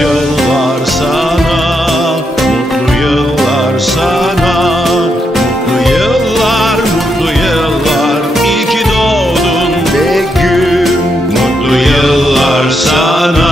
yıllar sana Mutlu yıllar sana. Mutlu yıllar, mutlu yıllar. İyi ki doğdun Begüm Mutlu yıllar sana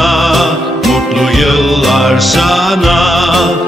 Mutlu yıllar sana.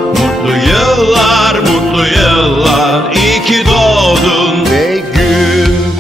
Mutlu yıllar, mutlu yıllar. İyi ki doğdun Begüm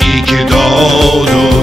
İyi ki doğdun.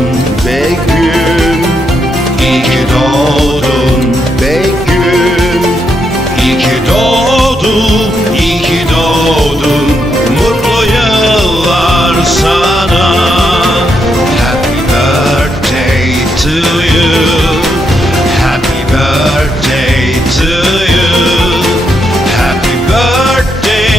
to